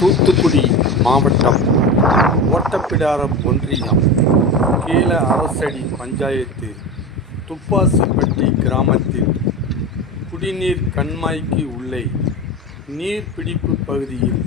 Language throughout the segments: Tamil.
தூத்துக்குடி மாவட்டம் ஓட்டப்பிடாரம் ஒன்றியம் கீழ அரசடி பஞ்சாயத்து துப்பாசுப்பட்டி கிராமத்தில் குடிநீர் கண்மாய்க்கு உள்ளே நீர்பிடிப்பு பகுதியில்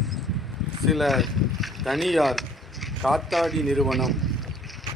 சில தனியார் காத்தாடி நிறுவனம்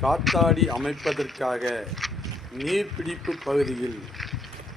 காத்தாடி அமைப்பதற்காக நீர்பிடிப்பு பகுதியில்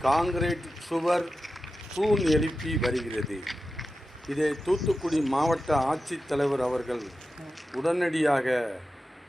காங்கிரீட் சுவர் தூண் எழுப்பி வருகிறது. இதை தூத்துக்குடி மாவட்ட ஆட்சித்தலைவர் அவர்கள் உடனடியாக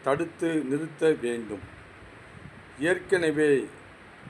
தடுத்து நிறுத்த வேண்டும். ஏற்கனவே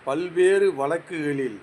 பல்வேறு வழக்குகளில்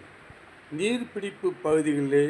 நீர்பிடிப்பு பகுதிகளிலே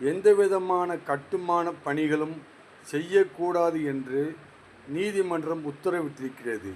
எந்தவிதமான கட்டுமான பணிகளும் செய்யக்கூடாது என்று நீதிமன்றம் உத்தரவிட்டிருக்கிறது.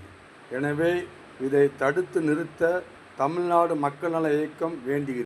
எனவே இதை தடுத்து நிறுத்த தமிழ்நாடு மக்கள் நல இயக்கம் வேண்டுகிறது